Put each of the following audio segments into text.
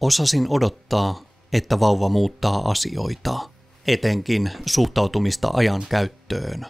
Osasin odottaa, että vauva muuttaa asioita, etenkin suhtautumista ajan käyttöön,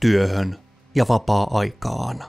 työhön ja vapaa-aikaan.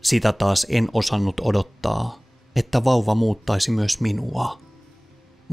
Sitä taas en osannut odottaa, että vauva muuttaisi myös minua.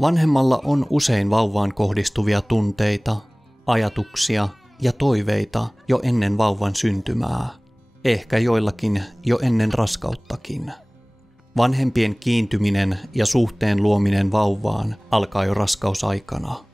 Vanhemmalla on usein vauvaan kohdistuvia tunteita, ajatuksia ja toiveita jo ennen vauvan syntymää, ehkä joillakin jo ennen raskauttakin. Vanhempien kiintyminen ja suhteen luominen vauvaan alkaa jo raskausaikana.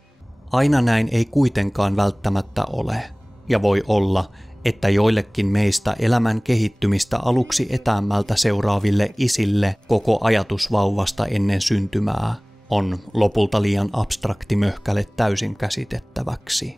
Aina näin ei kuitenkaan välttämättä ole, ja voi olla, että joillekin meistä elämän kehittymistä aluksi etäämmältä seuraaville isille koko ajatus vauvasta ennen syntymää on lopulta liian abstrakti möhkäle täysin käsitettäväksi.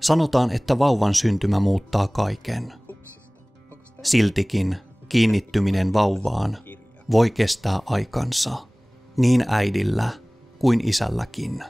Sanotaan, että vauvan syntymä muuttaa kaiken. Siltikin kiinnittyminen vauvaan voi kestää aikansa, niin äidillä kuin isälläkin.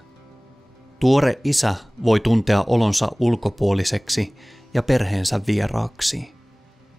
Tuore isä voi tuntea olonsa ulkopuoliseksi ja perheensä vieraaksi.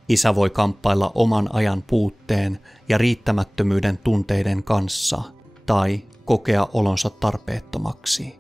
Isä voi kamppailla oman ajan puutteen ja riittämättömyyden tunteiden kanssa tai kokea olonsa tarpeettomaksi.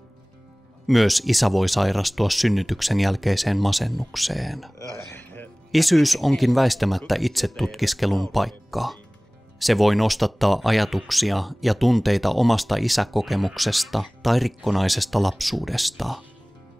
Myös isä voi sairastua synnytyksen jälkeiseen masennukseen. Isyys onkin väistämättä itsetutkiskelun paikka. Se voi nostattaa ajatuksia ja tunteita omasta isäkokemuksesta tai rikkonaisesta lapsuudesta.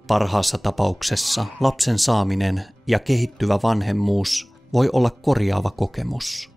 Parhaassa tapauksessa lapsen saaminen ja kehittyvä vanhemmuus voi olla korjaava kokemus.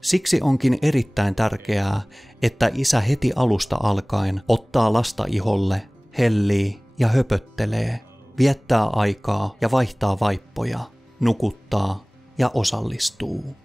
Siksi onkin erittäin tärkeää, että isä heti alusta alkaen ottaa lasta iholle, hellii ja höpöttelee, viettää aikaa ja vaihtaa vaippoja, nukuttaa ja osallistuu.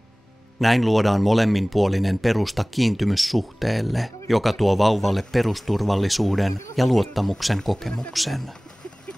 Näin luodaan molemminpuolinen perusta kiintymyssuhteelle, joka tuo vauvalle perusturvallisuuden ja luottamuksen kokemuksen.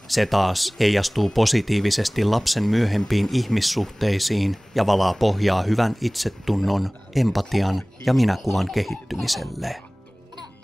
Se taas heijastuu positiivisesti lapsen myöhempiin ihmissuhteisiin ja valaa pohjaa hyvän itsetunnon, empatian ja minäkuvan kehittymiselle.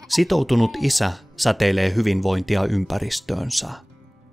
Sitoutunut isä säteilee hyvinvointia ympäristöönsä.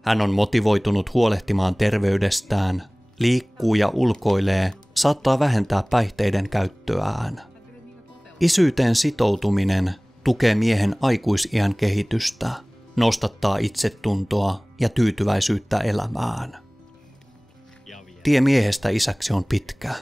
Hän on motivoitunut huolehtimaan terveydestään, liikkuu ja ulkoilee, saattaa vähentää päihteiden käyttöään. Isyyteen sitoutuminen tukee miehen aikuisiän kehitystä, nostattaa itsetuntoa ja tyytyväisyyttä elämään. Tie miehestä isäksi on pitkä.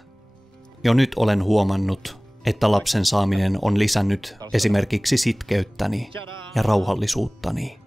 Jo nyt olen huomannut, että lapsen saaminen on lisännyt esimerkiksi sitkeyttäni ja rauhallisuuttani.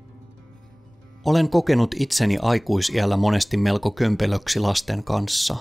Olen kokenut itseni aikuisiällä monesti melko kömpelöksi lasten kanssa,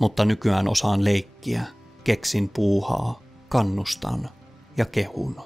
mutta nykyään osaan leikkiä, keksin puuhaa, kannustan ja kehun.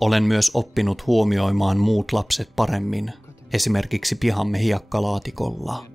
Olen myös oppinut huomioimaan muut lapset paremmin, esimerkiksi pihamme hiekkalaatikolla.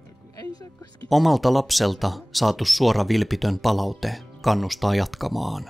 Omalta lapselta saatu suora vilpitön palaute kannustaa jatkamaan.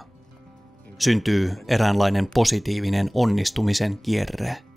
Syntyy eräänlainen positiivinen onnistumisen kierre –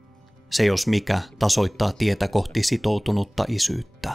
se jos mikä tasoittaa tietä kohti sitoutunutta isyyttä.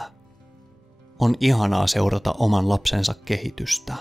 On ihanaa seurata oman lapsensa kehitystä.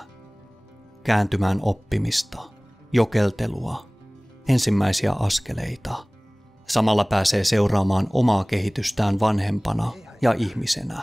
Kääntymään oppimista, jokeltelua, ensimmäisiä askeleita. Samalla pääsee seuraamaan omaa kehitystään vanhempana ja ihmisenä.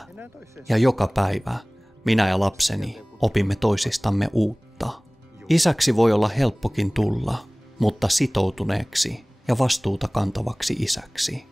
Ja joka päivä minä ja lapseni opimme toisistamme uutta. Isäksi voi olla helppokin tulla, mutta sitoutuneeksi ja vastuuta kantavaksi isäksi.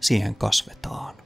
Siihen kasvetaan.